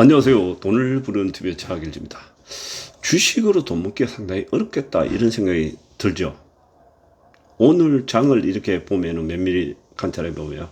안녕하세요. 돈을 부르는 TV의 차길지입니다. 주식으로 돈 먹기 상당히 어렵겠다 이런 생각이 들죠. 오늘 장을 이렇게 보면은 면밀히 관찰해 보면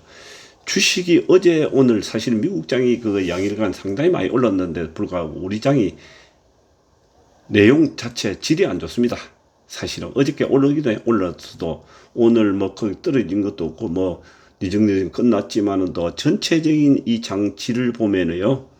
주식이 어제 오늘 사실 미국 장이 그 양일간 상당히 많이 올랐는데 불구하고 우리 장이 내용 자체 질이 안 좋습니다. 사실은 어저께 올라기도 해 올랐어도 오늘 뭐 거기 떨어진 것도 없고 뭐 니정니정 끝났지만은 더 전체적인 이 장치를 보면은요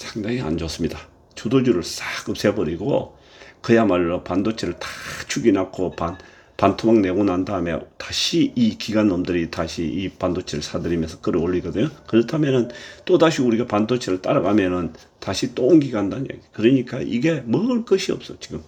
상당히 안 좋습니다. 주도주를 싹 없애버리고 그야말로 반도체를 다 죽여놨고 반 반토막 내고 난 다음에 다시 이 기관 놈들이 다시 이 반도체를 사들이면서 끌어올리거든요. 그렇다면은 또 다시 우리가 반도체를 따라가면은 다시 또 옮기간다는 얘기. 그러니까 이게 먹을 것이 없어 지금.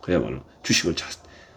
그야말로 주식을 자,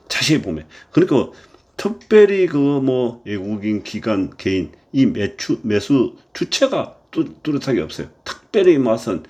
자세히 보면. 그러니까 특별히 그 뭐 외국인 기관 개인 이 매추 매수 주체가 뚜, 뚜렷하게 없어요. 특별히 무슨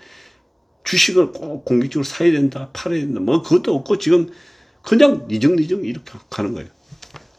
주식을 꼭 공격적으로 사야 된다, 팔아야 된다, 뭐 그것도 없고 지금 그냥 니정니정 이렇게 가는 거예요.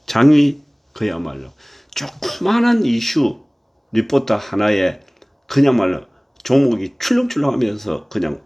장이 그야말로 조그마한 이슈 리포터 하나에 그냥말로 종목이 출렁출렁하면서 그냥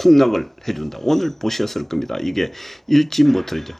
폭락을 해준다. 오늘 보셨을 겁니다. 이게 일진 모터죠.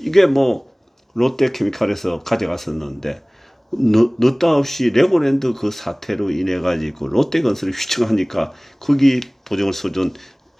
이게 뭐 롯데케미칼에서 가져갔었는데 느, 느닷없이 레고랜드 그 사태로 인해 가지고 롯데건설을 휘청하니까 거기 보증을 써준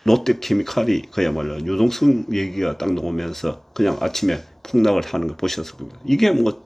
롯데케미칼이 그야말로 유동성 얘기가 딱 나오면서 그냥 아침에 폭락을 하는 걸 보셨을 겁니다. 이게 뭐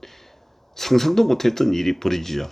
상상도 못했던 일이 벌어지죠.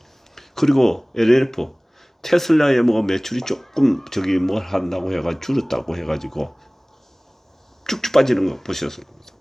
그리고 LLF 테슬라의 뭐 매출이 조금 저기 뭘 한다고 해가 줄었다고 해가지고 쭉쭉 빠지는 거 보셨을 겁니다.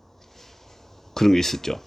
그런 게 있었죠.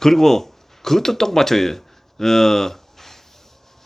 그리고 그것도 딱 마찬가지예요. 어,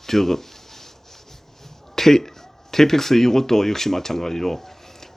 저거, 테, 테이펙스 이것도 역시 마찬가지로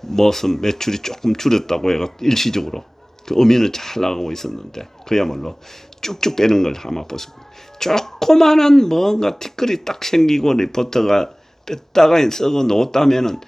무슨 매출이 조금 줄었다고 해가 일시적으로 그 의미는 잘 나가고 있었는데 그야말로 쭉쭉 빼는 걸 아마 거예요. 조그만한 뭔가 티끌이 딱 생기고 리포터가 뺐다가 썩어 놓았다면은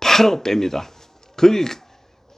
바로 뺍니다. 그게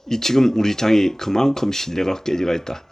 이 지금 우리 장이 그만큼 신뢰가 깨지가 있다.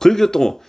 그리고 또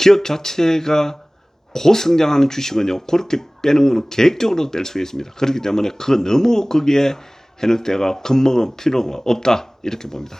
기업 자체가 고성장하는 주식은요, 그렇게 빼는 거는 계획적으로 뺄 수 있습니다. 그렇기 때문에 그 너무 거기에 때가 겁먹을 필요가 없다. 이렇게 봅니다.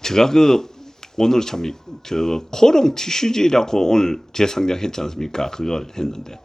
제가 그, 오늘 참, 저, 코롱 티슈지라고 오늘 재상장했지 않습니까? 그걸 했는데,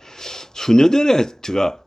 수년 전에 제가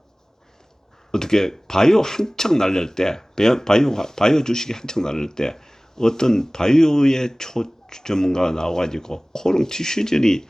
어떻게 바이오 한창 날릴 때, 바이오, 바이오 주식이 한창 날릴 때, 어떤 바이오의 초 전문가가 나와가지고, 코롱 티슈젤이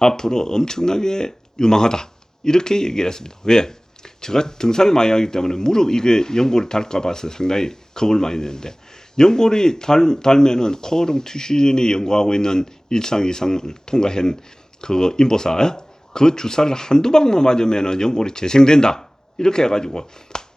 앞으로 엄청나게 유망하다. 이렇게 얘기를 했습니다. 왜? 제가 등산을 많이 하기 때문에 무릎 이게 연골이 닳까 봐서 상당히 겁을 많이 내는데 연골이 달, 달면은 코롱 티슈전이 연구하고 있는 일상 이상을 통과한 그 인보사 그 주사를 한두 방만 맞으면은 연골이 재생된다. 이렇게 해가지고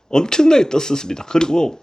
엄청나게 떴었습니다. 그리고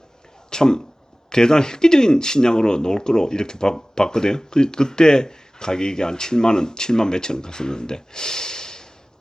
참 대단한 획기적인 신약으로 나올 거로 이렇게 봤, 봤거든요. 그, 그때 가격이 한 7만 원, 7만 몇천 원 갔었는데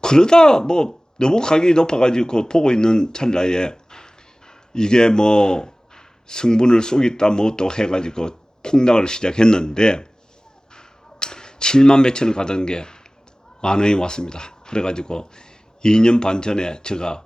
그러다 뭐 너무 가격이 높아가지고 보고 있는 찰나에 이게 뭐 성분을 쏘겠다 뭐 또 해가지고 폭락을 시작했는데 7만 몇천 원 가던 게 만 원이 왔습니다. 그래가지고 2년 반 전에 제가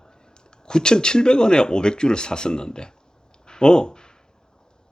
9,700원에 500주를 샀었는데 어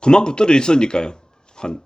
그만큼 떨어 있으니까요. 한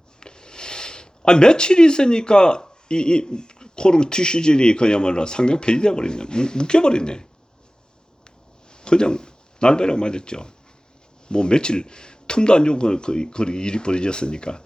아, 며칠 있으니까 이, 이 코르 티슈질이 그야말로 상당 폐지돼 버렸네. 묶여버렸네. 그냥 날벼락 맞았죠. 뭐 며칠 틈도 안 주고 그, 그, 그 일이 벌어졌으니까.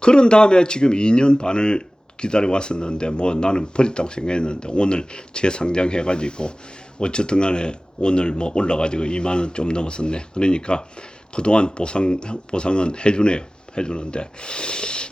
그런 다음에 지금 2년 반을 기다려 왔었는데 뭐 나는 버렸다고 생각했는데 오늘 재상장 해가지고 어쨌든 간에 오늘 뭐 올라가지고 2만 원 좀 넘었었네. 그러니까 그동안 보상, 보상은 해주네요. 해주는데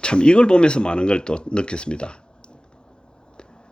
참 이걸 보면서 많은 걸 또 느꼈습니다.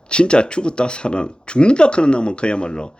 진짜 죽었다 살아 죽는다 그런 놈은 그야말로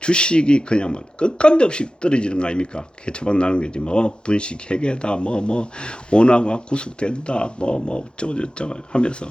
주식이 그야말로 끝간데 없이 떨어지는 거 아닙니까? 개처방 나는 거지. 뭐 분식 회계다, 뭐 뭐 원화가 구속된다, 뭐 뭐 어쩌고 저쩌고 하면서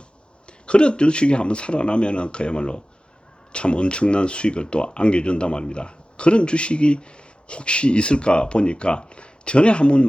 그런 주식이 한번 살아나면은 그야말로 참 엄청난 수익을 또 안겨준단 말입니다. 그런 주식이 혹시 있을까 보니까 전에 한번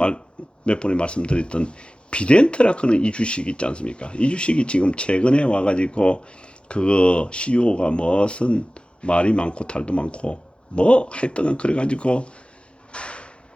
몇 번에 말씀드렸던 비덴트라크는 이 주식 있지 않습니까? 이 주식이 지금 최근에 와가지고 그거 CEO가 무슨 말이 많고 탈도 많고 뭐 하여튼 그래가지고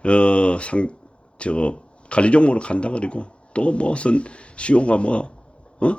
어 상 저거 관리 종목으로 간다 그리고 또 무슨 CEO가 뭐 어?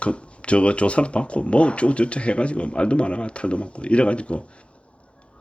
그 저거 조사를 받고 뭐 어쩌고저쩌고 해가지고 말도 많아 탈도 많고 이래가지고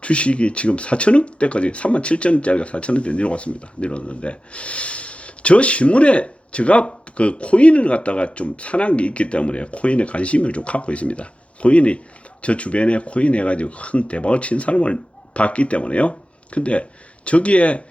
주식이 지금 4천원대까지 3만 7천원짜리가 4천원대 내려갔습니다. 내려왔는데 저 신문에 제가 그 코인을 갖다가 좀 사는 게 있기 때문에 코인에 관심을 좀 갖고 있습니다. 코인이 저 주변에 코인 해가지고 큰 대박을 친 사람을 봤기 때문에요. 근데 저기에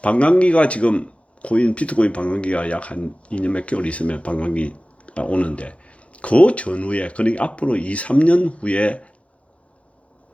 반감기가 지금 코인 비트코인 반감기가 약 한 2년 몇 개월 있으면 반감기가 오는데 그 전후에 그러니까 앞으로 2, 3년 후에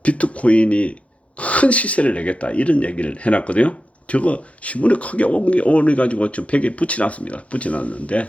비트코인이 큰 시세를 내겠다 이런 얘기를 해놨거든요. 저거 신문에 크게 올려 가지고 저 벽에 붙여놨습니다. 붙여놨는데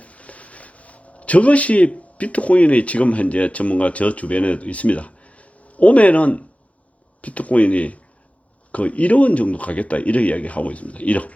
저것이 비트코인이 지금 현재 전문가 저 주변에 있습니다. 오면은 비트코인이 그 1억 원 정도 가겠다 이렇게 이야기하고 있습니다. 1억.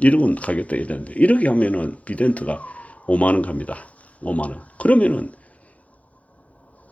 1억 원 가겠다 이랬는데 1억이 하면은 비덴트가 5만 원 갑니다. 5만 원. 그러면은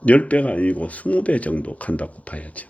10배가 아니고 20배 정도 간다고 봐야죠.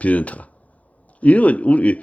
비덴트가. 이건 우리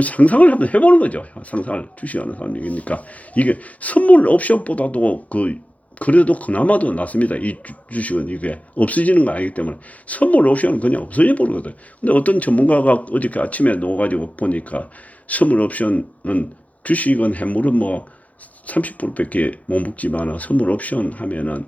상상을 한번 해보는 거죠. 상상을 주시하는 사람이니까 이게 선물 옵션보다도 그 그래도 그나마도 낫습니다. 이 주, 식은 이게 없어지는 거 아니기 때문에 선물 옵션은 그냥 없어져 버리거든. 근데 어떤 전문가가 어저께 아침에 넣어가지고 보니까 선물 옵션은 주식은 해물은 뭐 30%밖에 못 먹지만 선물 옵션 하면은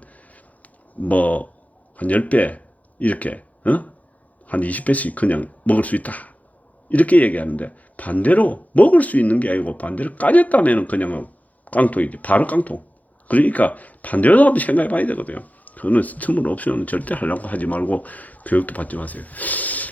뭐 한 10배 이렇게 어? 한 20배씩 그냥 먹을 수 있다. 이렇게 얘기하는데 반대로 먹을 수 있는 게 아니고 반대로 까졌다면 그냥 깡통이지. 바로 깡통. 그러니까 반대로 한번 생각해 봐야 되거든요. 그거는 선물 옵션은 절대 하려고 하지 말고 교육도 받지 마세요.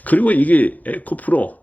그리고 이게 에코프로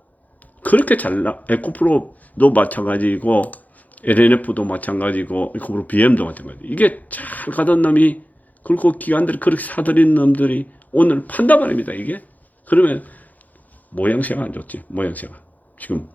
그렇게 잘 나, 에코프로도 마찬가지고 LNF도 마찬가지고 에코프로 BM도 마찬가지. 이게 잘 가던 놈이 그리고 기관들이 그렇게 사들인 놈들이 오늘 판단 말입니다. 이게 그러면 모양새가 안 좋지. 모양새가 지금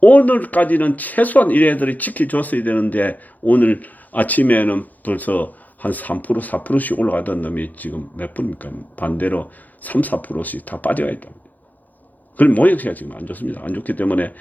오늘까지는 최소한 이래들이 지켜줬어야 되는데 오늘 아침에는 벌써 한 3%, 4%씩 올라가던 놈이 지금 몇 분입니까? 반대로 3, 4%씩 다 빠져가 있다. 그럼 모양새가 지금 안 좋습니다. 안 좋기 때문에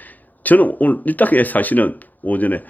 저는 오늘 이따게 사실은 오전에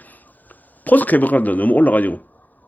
포스캐버가도 너무 올라가지고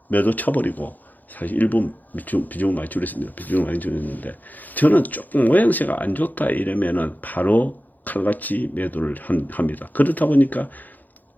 매도 쳐버리고 사실 일부 비중, 비중을 많이 줄였습니다. 비중을 많이 줄였는데 저는 조금 모양새가 안 좋다 이러면은 바로 칼같이 매도를 한, 합니다. 그렇다 보니까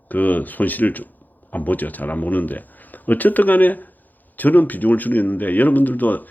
그 손실을 좀 안 보죠. 잘 안 보는데 어쨌든 간에 저는 비중을 줄였는데 여러분들도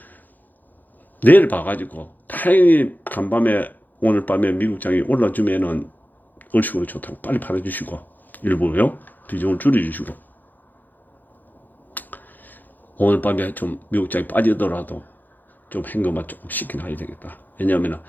내일 봐가지고 다행히 간밤에 오늘 밤에 미국장이 올라주면은 얼씨구로 좋다고 빨리 팔아주시고 일부요 비중을 줄여주시고 오늘 밤에 좀 미국장이 빠지더라도 좀 현금화 조금 시켜놔야 되겠다. 왜냐하면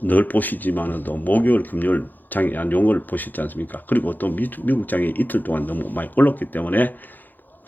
늘 보시지만은 또 목요일, 금요일 장이 안걸 보셨지 않습니까? 그리고 또 미, 미국 장이 이틀 동안 너무 많이 올랐기 때문에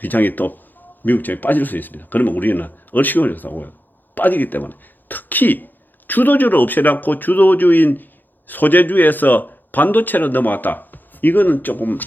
이 장이 또 미국 장이 빠질 수 있습니다. 그러면 우리는 얼씨구를 사고요. 빠지기 때문에 특히 주도주를 없애놓고 주도주인 소재주에서 반도체로 넘어왔다. 이거는 조금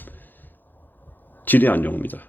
질이 안 좋습니다.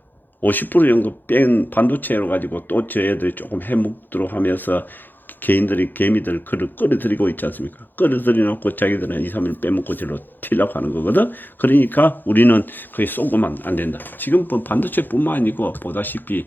50% 정도 뺀 반도체로 가지고 또 저애들이 조금 해먹도록 하면서 개인들이 개미들 그를 끌어들이고 있지 않습니까? 끌어들여 놓고 자기들은 2, 3일 빼먹고 저로 튀려고 하는 거거든? 그러니까 우리는 거의 쏘고만 안 된다. 지금 뭐 반도체 뿐만 아니고 보다시피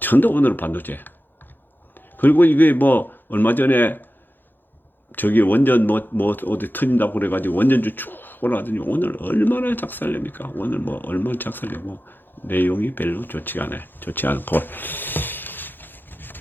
전도 오늘 반도체. 그리고 이게 뭐 얼마 전에 저기 원전 뭐, 뭐 어디 터진다고 그래가지고 원전주 쭉 올라가더니 오늘 얼마나 작살냅니까? 오늘 뭐 얼마나 작살내고 내용이 별로 좋지가 않아요. 좋지 않고.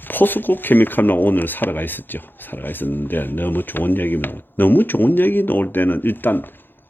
포스코 케미칼은 오늘 살아가 있었죠. 살아가 있었는데 너무 좋은 얘기 나오 너무 좋은 얘기 나올 때는 일단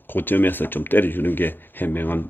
고점에서 좀 때려주는 게 현명한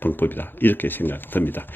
방법이다. 이렇게 생각 듭니다.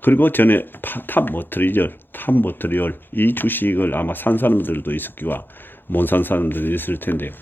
그리고 전에 탑 머트리얼, 탑 머트리얼 이 주식을 아마 산 사람들도 있을 기와 못 산 사람들도 있을 텐데요.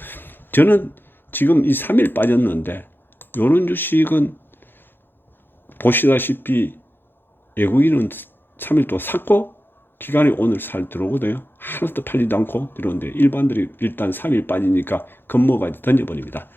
저는 지금 이 3일 빠졌는데 요런 주식은 보시다시피 외국인은 3일 또 샀고 기간이 오늘 살 들어오거든요. 하나도 팔리도 않고 들어오는데 일반들이 일단 3일 빠지니까 겁먹어 던져버립니다.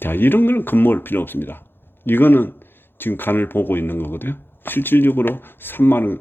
자, 이런 거는 겁먹을 필요 없습니다. 이거는 지금 간을 보고 있는 거거든요. 실질적으로 3만원,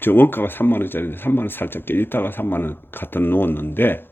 저 원가가 3만원짜리인데 3만원 살짝 깨있다가 3만원 갖다 놓았는데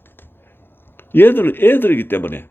얘들은 애들이기 때문에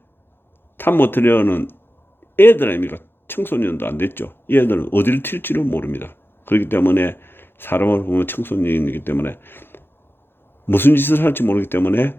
탐모 트레어는 애들 아닙니까? 청소년도 안 됐죠. 얘들은 어디를 튈지를 모릅니다. 그렇기 때문에 사람을 보면 청소년이기 때문에 무슨 짓을 할지 모르기 때문에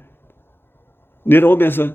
내려오면서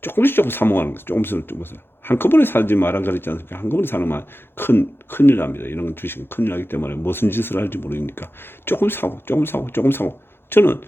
조금씩 조금 사모하는 거죠. 조금씩 조금씩. 한꺼번에 사지 말아 그랬지 않습니까? 한꺼번에 사는 말 큰, 큰일 납니다. 이런 주식은 큰일 나기 때문에 무슨 짓을 할지 모르니까 조금 사고, 조금 사고, 조금 사고. 저는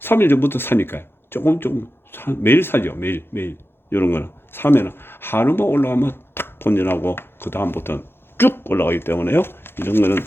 3일 전부터 사니까요. 조금, 조금, 사- 매일 사죠. 매일, 매일. 이런 거는. 사면은 하루만 올라가면 탁 본전하고, 그 다음부터는 쭉 올라가기 때문에요. 이런 거는,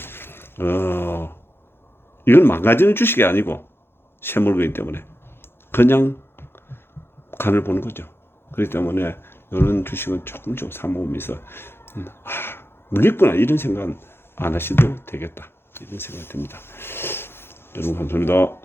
어, 이건 망가지는 주식이 아니고, 새 물건이기 때문에. 그냥 간을 보는 거죠. 그렇기 때문에 이런 주식은 조금 좀 사모으면서 음, 아, 물리구나 이런 생각 안 하셔도 되겠다 이런 생각이 듭니다. 여러분 감사합니다.